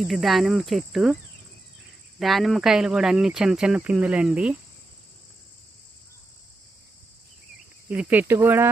ఇది దానిమ్మ చెట్టు. దానిమ్మకాయలు కూడా అన్ని చిన్న చిన్న పిందులండి. ఇది పెట్టి కూడా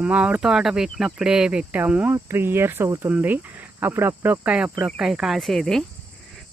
మామిడి తోట పెట్టినప్పుడే పెట్టాము. త్రీ ఇయర్స్ అవుతుంది. అప్పుడు అప్పుడొక్కాయ అప్పుడొక్కాయ కాసేది.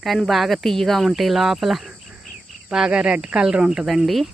కానీ బాగా తీయగా ఉంటాయి. లోపల బాగా రెడ్ కలర్ ఉంటుందండి.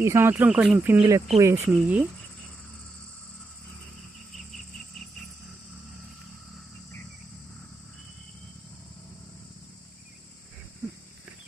ఈ సంవత్సరం కొంచెం పిందులు ఎక్కువ వేసినాయి.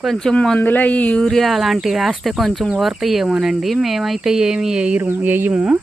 కొంచెం మందులో ఈ యూరియా అలాంటివి వేస్తే కొంచెం ఊరతాయేమోనండి. మేమైతే ఏమి వేయరు వేయము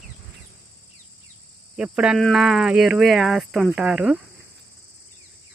ఎప్పుడన్నా ఎరువే వేస్తుంటారు.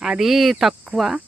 అది తక్కువ.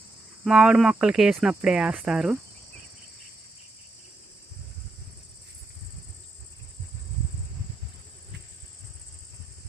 మామిడి మొక్కలకి వేసినప్పుడే వేస్తారు.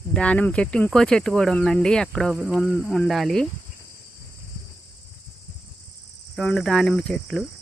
దానిమ్మ చెట్టు ఇంకో చెట్టు కూడా ఉందండి ఎక్కడో ఉండాలి. రెండు దానిమ్మ చెట్లు.